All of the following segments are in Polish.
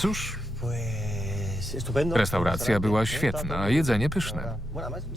Cóż. Restauracja była świetna, a jedzenie pyszne.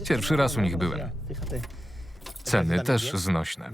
Pierwszy raz u nich byłem. Ceny też znośne.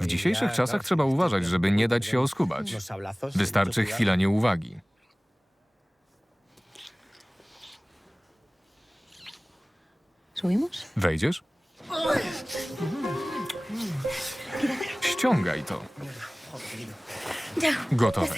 W dzisiejszych czasach trzeba uważać, żeby nie dać się oskubać. Wystarczy chwila nieuwagi. Wejdziesz? Ściągaj to. Gotowe.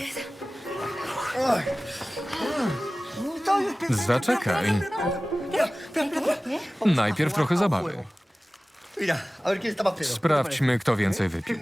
Zaczekaj. Najpierw trochę zabawy. Sprawdźmy, kto więcej wypił.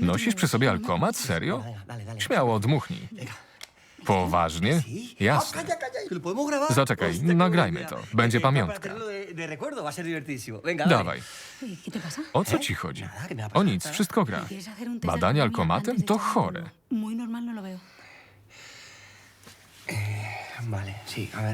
Nosisz przy sobie alkomat? Serio? Śmiało, dmuchnij. Poważnie? Jasne. Zaczekaj, nagrajmy to. Będzie pamiątka. Dawaj. O co ci chodzi? O nic, wszystko gra. ¿Quieres hacer un test de Badanie alkomatem to chore.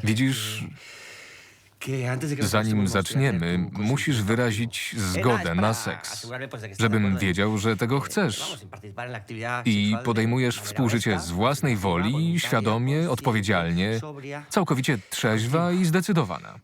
Widzisz, zanim zaczniemy, musisz wyrazić zgodę na seks. Żebym wiedział, że tego chcesz. I podejmujesz współżycie z własnej woli, świadomie, odpowiedzialnie, całkowicie trzeźwa i zdecydowana.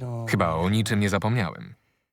No... Chyba o niczym nie zapomniałem.